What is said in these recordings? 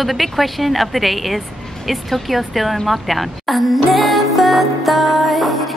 So the big question of the day is, is Tokyo still in lockdown? I never thought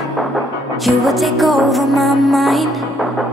you would take over my mind.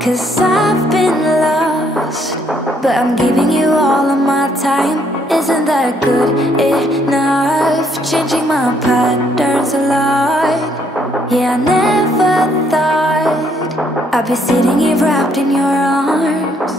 Cause I've been lost, but I'm giving you all of my time. Isn't that good enough? Changing my patterns a lot. Yeah, I never thought I'd be sitting here wrapped in your arms.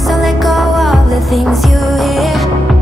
So let go of the things you hear.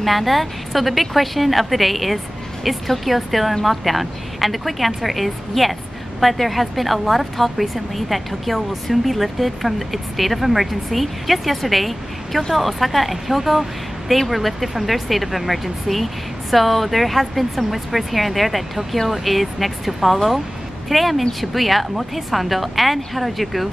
Amanda. So the big question of the day is, is Tokyo still in lockdown? And the quick answer is yes. But there has been a lot of talk recently that Tokyo will soon be lifted from its state of emergency. Just yesterday, Kyoto, Osaka, and Hyogo, they were lifted from their state of emergency. So there has been some whispers here and there that Tokyo is next to follow. Today I'm in Shibuya, Omotesando, and Harajuku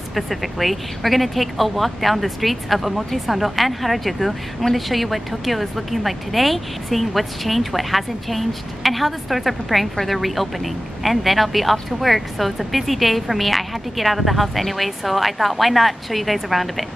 specifically. We're gonna take a walk down the streets of Omotesando and Harajuku. I'm gonna show you what Tokyo is looking like today, seeing what's changed, what hasn't changed, and how the stores are preparing for their reopening. And then I'll be off to work, so it's a busy day for me. I had to get out of the house anyway, so I thought why not show you guys around a bit.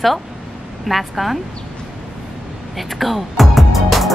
So, mask on. Let's go.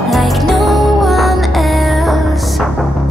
like no one else.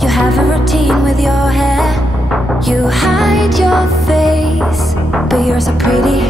You have a routine with your hair. You hide your face, but you're so pretty.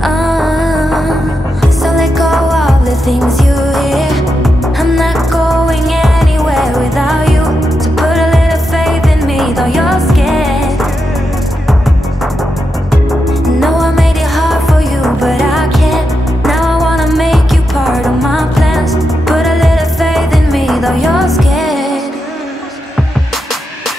Uh, so let go of the things you hear.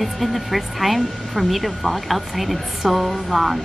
It's been the first time for me to vlog outside in so long.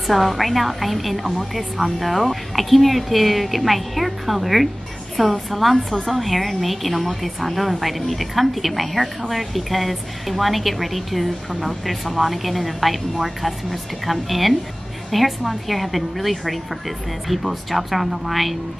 So right now I'm in Omotesando. I came here to get my hair colored. So Salon Sozo Hair and Make in Omotesando invited me to come to get my hair colored because they want to get ready to promote their salon again and invite more customers to come in. The hair salons here have been really hurting for business. People's jobs are on the line.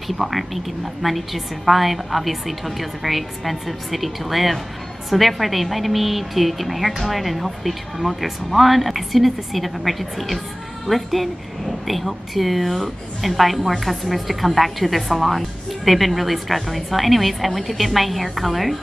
People aren't making enough money to survive. Obviously, Tokyo is a very expensive city to live. So therefore, they invited me to get my hair colored and hopefully to promote their salon. As soon as the state of emergency is lifted, they hope to invite more customers to come back to their salon. They've been really struggling. So anyways, I went to get my hair colored.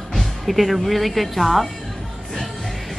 They did a really good job.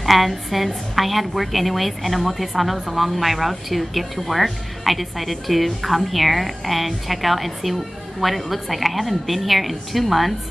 And since I had work anyways and Omotesando was along my route to get to work, I decided to come here and check out and see what it looks like. I haven't been here in two months.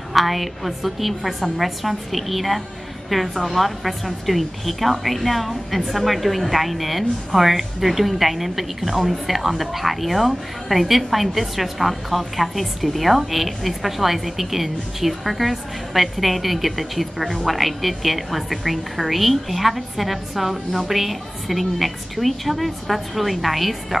I was looking for some restaurants to eat at. There's a lot of restaurants doing takeout right now, and some are doing dine-in, or they're doing dine-in, but you can only sit on the patio. But I did find this restaurant called Cafe Studio. They, they specialize, I think, in cheeseburgers, but today I didn't get the cheeseburger. What I did get was the green curry. They have it set up so nobody sitting next to each other, so that's really nice. There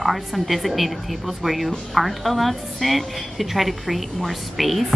are some designated tables where you aren't allowed to sit to try to create more space.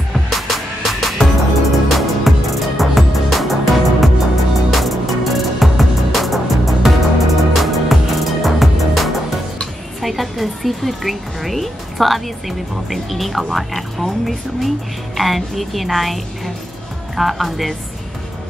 Got the seafood green curry. So obviously we've all been eating a lot at home recently and Yuki and I have got on this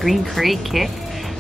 green curry kick.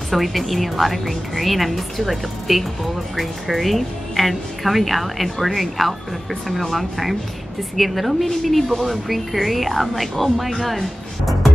So we've been eating a lot of green curry and I'm used to like a big bowl of green curry and coming out and ordering out for the first time in a long time just to get a little mini mini bowl of green curry. I'm like, oh my god.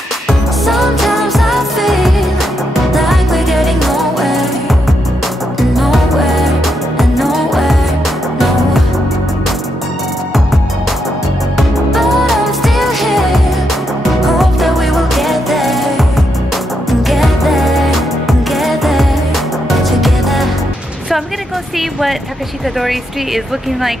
Takeshitadori Street is looking like.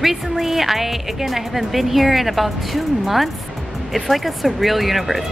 Recently, I, again, I haven't been here in about two months. It's like a surreal universe.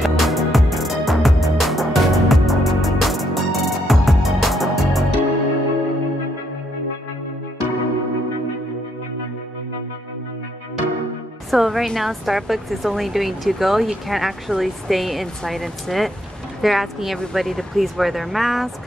So right now Starbucks is only doing to go. You can't actually stay inside and sit. They're asking everybody to please wear their mask,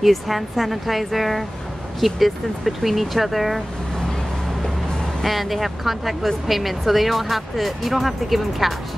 use hand sanitizer, keep distance between each other, and they have contactless payment so they don't have to, you don't have to give them cash.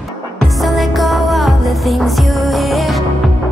So let go of the things you hear.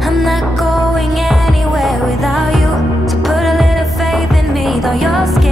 I'm not going anywhere without you. So put a little faith in me, though you're scared.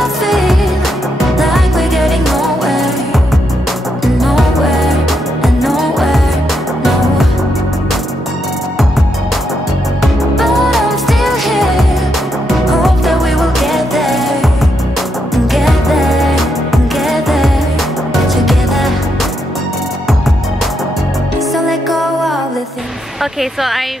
Okay, so I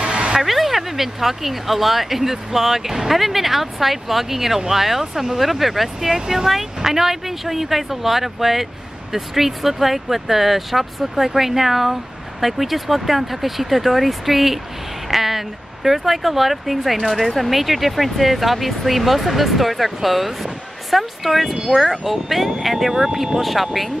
I really haven't been talking a lot in this vlog. I haven't been outside vlogging in a while, so I'm a little bit rusty, I feel like. I know I've been showing you guys a lot of what the streets look like, what the shops look like right now. Like we just walked down Takeshita Dori Street and there's like a lot of things I noticed. A major difference is obviously most of the stores are closed. Some stores were open and there were people shopping.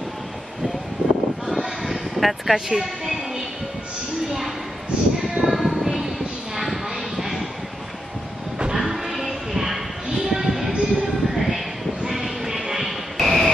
That's Gashi.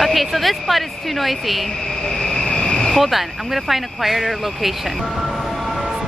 Okay, so this spot is too noisy. Hold on, I'm gonna find a quieter location.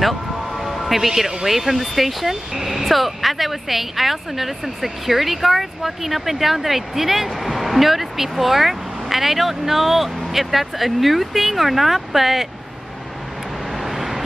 Nope. Maybe get away from the station. So as I was saying, I also noticed some security guards walking up and down that I didn't notice before. And I don't know if that's a new thing or not, but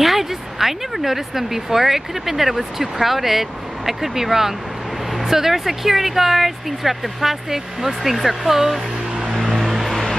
yeah, I just, I never noticed them before. It could have been that it was too crowded. I could be wrong. So there were security guards, things wrapped in plastic, most things are closed.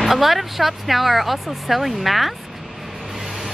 A lot of shops now are also selling masks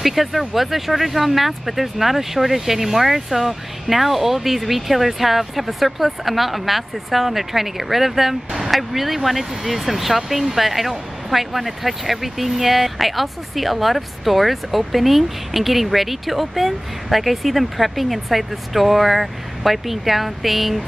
because there was a shortage on masks, but there's not a shortage anymore. So now all these retailers have, have a surplus amount of masks to sell and they're trying to get rid of them. I really wanted to do some shopping, but I don't quite want to touch everything yet. I also see a lot of stores opening and getting ready to open. Like I see them prepping inside the store, wiping down things,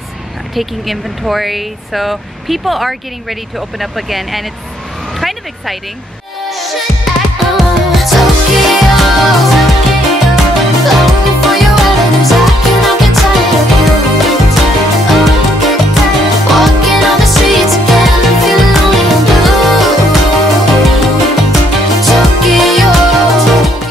taking inventory. So people are getting ready to open up again and it's kind of exciting.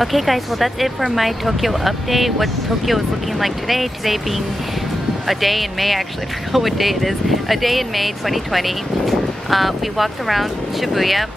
Okay guys, well that's it for my Tokyo update. What Tokyo is looking like today. Today being a day in May, actually I forgot what day it is. A day in May 2020. Uh, we walked around Shibuya,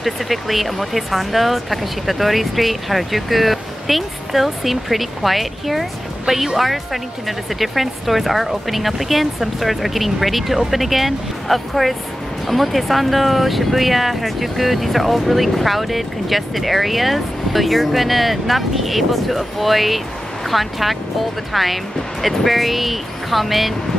specifically Omotesando, Takeshitadori Street, Harajuku. Things still seem pretty quiet here, but you are starting to notice a difference. Stores are opening up again. Some stores are getting ready to open again. Of course, Omotesando, Shibuya, Harajuku, these are all really crowded, congested areas. So you're gonna not be able to avoid contact all the time. It's very common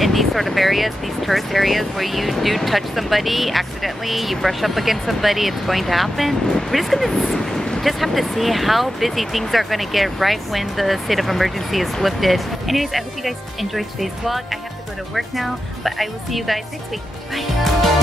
in these sort of areas, these tourist areas where you do touch somebody accidentally, you brush up against somebody, it's going to happen. We're just gonna just have to see how busy things are gonna get right when the state of emergency is lifted. Anyways, I hope you guys enjoyed today's vlog. I have to go to work now, but I will see you guys next week. Bye.